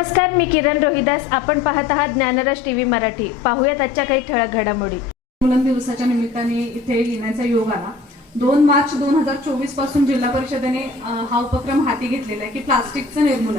नमस्कार मी किरण रोहिदास. आपण पाहत आहात ज्ञानराज टीव्ही मराठी. पाहूयात आजच्या काही ठळक घडामोडी. मुलं दिवसाच्या निमित्ताने इथे येण्याचा योग आला. दोन मार्च दोन हजार चोवीसपासून जिल्हा परिषदेने हा उपक्रम हाती घेतलेला आहे की प्लास्टिकचं निर्मूलन.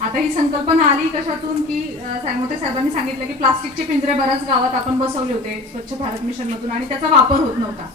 आता ही संकल्पना आली कशातून की सायमोते साहेबांनी सांगितलं की प्लास्टिकचे पिंजरे बऱ्याच गावात आपण बसवले होते स्वच्छ भारत मिशन मधून आणि त्याचा वापर होत नव्हता.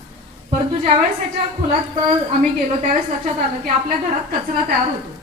परंतु ज्यावेळेस याच्या खोलात आम्ही गेलो त्यावेळेस लक्षात आलं की आपल्या घरात कचरा तयार होतो.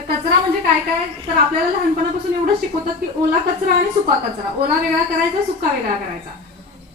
तर कचरा म्हणजे काय काय? तर आपल्याला लहानपणापासून एवढं शिकवतात की ओला कचरा आणि सुका कचरा. ओला वेगळा करायचा सुका वेगळा करायचा.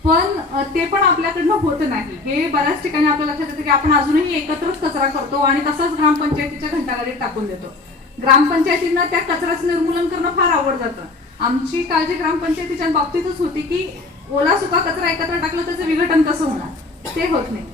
पण ते पण आपल्याकडनं होत नाही. हे बऱ्याच ठिकाणी आपल्याला लक्षात येतं की आपण अजूनही एकत्रच कचरा करतो आणि तसाच ग्रामपंचायतीच्या घंटागाडीत टाकून देतो. ग्रामपंचायतींना त्या कचऱ्याचं निर्मूलन करणं फार आवड जातं. आमची काळजी ग्रामपंचायतीच्या बाबतीतच होती की ओला सुका कचरा एकत्र टाकलं त्याचं विघटन कसं होणार? ते होत नाही.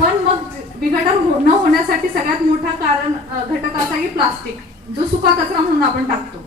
पण मग विघटन हो-, न होण्यासाठी सगळ्यात मोठा कारण घटक असा प्लास्टिक जो सुका कचरा म्हणून आपण टाकतो.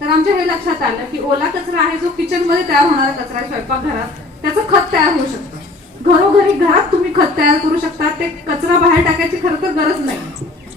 तर आमच्या हे लक्षात आलं की ओला कचरा आहे जो किचनमध्ये तयार होणारा कचरा आहे स्वयंपाकघरात त्याचं खत तयार होऊ शकतं. घरोघरी घरात तुम्ही खत तयार करू शकता ते कचरा बाहेर टाकायची खरं तर गरज नाही.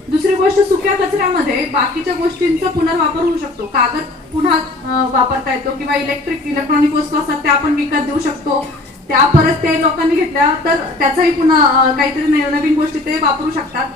दुसरी गोष्ट सुक्या कचऱ्यामध्ये बाकीच्या गोष्टींचा पुनर्वापर होऊ शकतो. कागद पुन्हा वापरता येतो किंवा इलेक्ट्रिक इलेक्ट्रॉनिक वस्तू असतात त्या आपण विकत देऊ शकतो. त्या परत ते लोकांनी घेतल्या तर त्याचाही पुन्हा काहीतरी नवीन गोष्टी ते वापरू शकतात.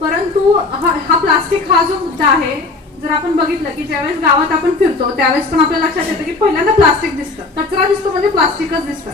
परंतु हा हा प्लास्टिक हा जो मुद्दा आहे जर आपण बघितलं की ज्यावेळेस गावात आपण फिरतो त्यावेळेस पण आपल्या लक्षात येतं की पहिल्यांदा प्लास्टिक दिसतं. कचरा दिसतो म्हणजे प्लास्टिकच दिसतं.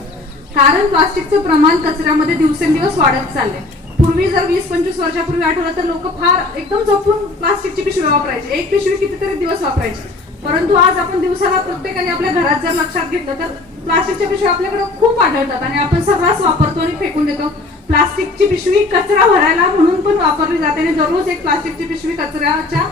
कारण प्लास्टिकचं प्रमाण कचऱ्यामध्ये दिवसेंदिवस वाढत चाललंय. पूर्वी जर वीस पंचवीस वर्षापूर्वी आठवलं तर लोक फार एकदम जपून प्लास्टिकची पिशवी वापरायचे. एक पिशवी कितीतरी दिवस वापरायची. परंतु आज आपण दिवसाला प्रत्येकाने आपल्या घरात जर लक्षात घेतलं तर प्लास्टिकच्या पिशव्या आपल्याकडे खूप आढळतात आणि आपण सर्रास वापरतो आणि फेकून देतो. प्लास्टिकची पिशवी कचरा भरायला म्हणून पण वापरली जाते. आणि दररोज एक प्लास्टिकची पिशवी कचऱ्याच्या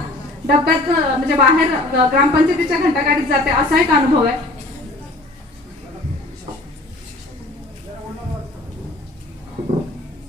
डब्यात म्हणजे बाहेर ग्रामपंचायतीच्या घंटागाडीत जाते. असा एक अनुभव आहे.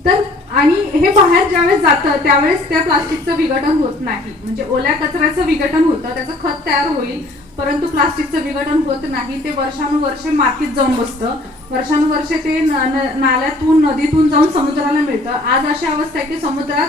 तर आणि हे बाहेर ज्यावेळेस जातं त्यावेळेस त्या प्लास्टिकचं विघटन होत नाही. म्हणजे ओल्या कचऱ्याचं विघटन होतं त्याचं खत तयार होईल. परंतु प्लास्टिकचं विघटन होत नाही ते वर्षानुवर्षे मातीत जाऊन बसतं. वर्षानुवर्षे ते नाल्यातून नदीतून जाऊन समुद्राला मिळतं. आज अशी अवस्था आहे की समुद्रात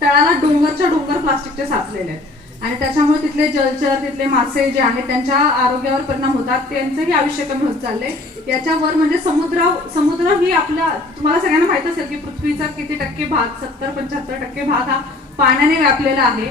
तळाला डोंगरच्या डोंगर प्लास्टिकचे साचलेले आहेत. आणि त्याच्यामुळे तिथले जलचर तिथले मासे जे आहेत त्यांच्या आरोग्यावर परिणाम होतात. त्यांचंही आयुष्य कमी होत चाललंय. याच्यावर म्हणजे समुद्र समुद्र ही आपला तुम्हाला सगळ्यांना माहीत असेल की पृथ्वीचा किती टक्के भाग सत्तर पंच्याहत्तर टक्के भाग हा पाण्याने व्यापलेला आहे.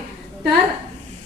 तर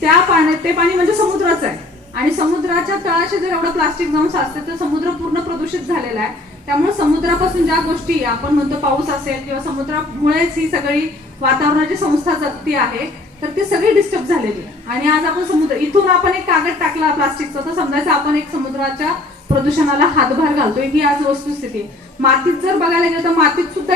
त्या पाण्यात ते पाणी म्हणजे समुद्रच आहे. आणि समुद्राच्या तळाशी जर एवढं प्लास्टिक जाऊन साचते तर समुद्र पूर्ण प्रदूषित झालेला आहे. त्यामुळे समुद्रापासून ज्या गोष्टी आपण म्हणतो पाऊस असेल किंवा समुद्रामुळेच ही सगळी वातावरणाची संस्था जगती आहे तर ती सगळी डिस्टर्ब झालेली आहे. आणि आज आपण समुद्र इथून आपण एक कागद टाकला प्लास्टिकचा तर समजायचं आपण एक समुद्राच्या प्रदूषणाला हातभार घालतोय ही आज वस्तुस्थिती. आहे. मातीत जर बघायला गेलं तर मातीत सुद्धा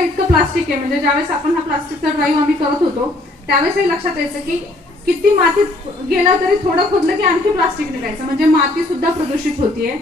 इतकं प्लास्टिक आहे. म्हणजे ज्यावेळेस आपण हा प्लास्टिकचा ड्राईव्ह आम्ही करत होतो त्यावेळेस हे लक्षात यायचं की किती मातीत गेलं तरी थोडं खोदलं की आणखी प्लास्टिक निघायचं. म्हणजे माती सुद्धा प्रदूषित होतीये.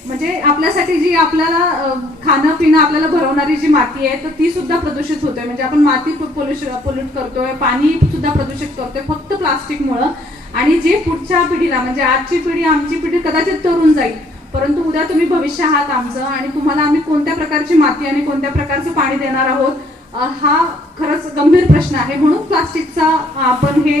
म्हणजे आपल्यासाठी जी आपल्याला खाणं पिणं आपल्याला भरवणारी जी माती आहे तर ती सुद्धा प्रदूषित होते म्हणजे आपण माती पोल्यूट करतोय पाणी सुद्धा प्रदूषित करतोय फक्त प्लास्टिकमुळं. आणि जे पुढच्या पिढीला म्हणजे आजची पिढी आमची पिढी कदाचित तरुण जाईल. परंतु उद्या तुम्ही भविष्य आहात आमचं आणि तुम्हाला आम्ही कोणत्या प्रकारची माती आणि कोणत्या प्रकारचं पाणी देणार आहोत हा खरंच गंभीर प्रश्न आहे. म्हणून प्लास्टिकचा आपण हे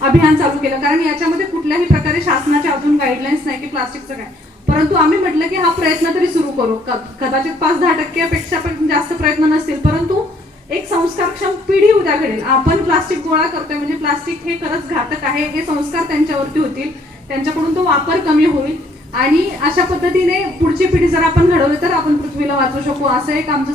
अभियान चालू केलं. कारण याच्यामध्ये कुठल्याही प्रकारे शासनाच्या अजून गाईडलाईन्स नाही की प्लास्टिकचं काय. परंतु आम्ही म्हटलं की हा प्रयत्न तरी सुरू करू. कदाचित पाच दहा टक्क्यापेक्षा पण जास्त प्रयत्न नसतील. परंतु एक संस्कारक्षम पिढी उद्या घडेल. आपण प्लास्टिक गोळा करतोय म्हणजे प्लास्टिक हे खरंच घातक आहे. हे संस्कार त्यांच्यावरती होतील. त्यांच्याकडून तो वापर कमी होईल. आणि अशा पद्धतीने पुढची पिढी जर आपण घडवली तर आपण पृथ्वीला वाचू शकू. असं एक आमचं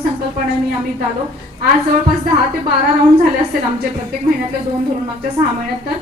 संकल्पनेने आम्ही आलो. आज जवळपास दहा ते बारा राऊंड झाले असतील आमचे. प्रत्येक महिन्यातले दोन धरून मागच्या सहा महिन्यात तर.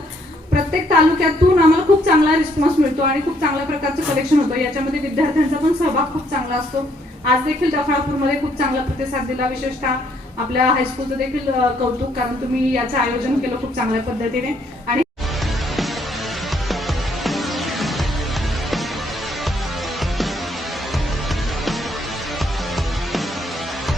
प्रत्येक तालुक्यातून आम्हाला खूप चांगला रिस्पॉन्स मिळतो आणि खूप चांगल्या प्रकारचं कलेक्शन होतं. याच्यामध्ये विद्यार्थ्यांचा पण सहभाग खूप चांगला असतो. आज देखील दफाळपूरमध्ये खूप चांगला प्रतिसाद दिला विशेषतः आपल्या हायस्कूलचं देखील कौतुक कारण तुम्ही याचं आयोजन केलं खूप चांगल्या पद्धतीने. आणि